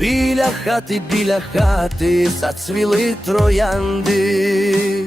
Біля хати, біля хати зацвіли троянди.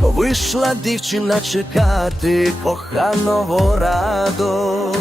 Вийшла дівчина чекати коханого радо.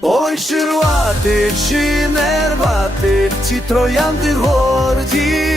Ой, чи рвати, чи не рвати, ці троянди горді,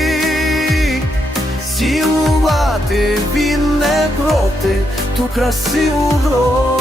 цілувати він не проти ту красиву вроду.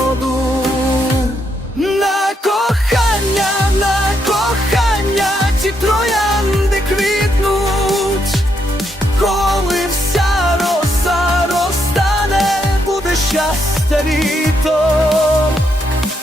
Старіто.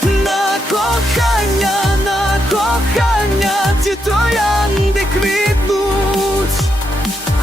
На кохання, на кохання, ті троянди квітнуть,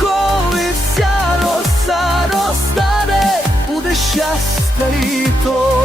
коли вся роса розтане, буде щастя літо.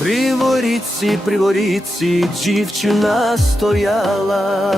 При воріці, при воріці дівчина стояла,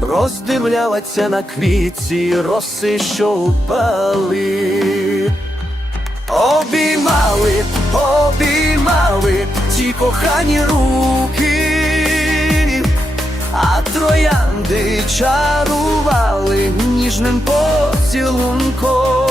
роздивлялася на квітці роси, що упали, обіймали, обіймали ті кохані руки, а троянди чарували ніжним поцілунком.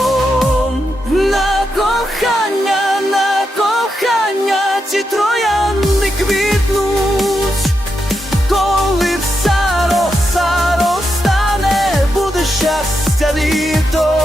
Щастя літо.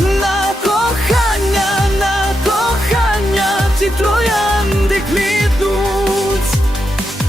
На кохання, на кохання, ці троянди квітнуть,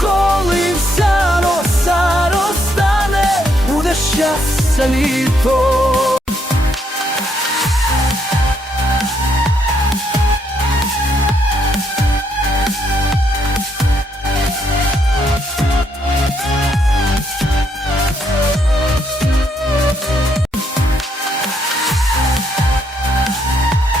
коли вся роса розстане, буде щастя літо.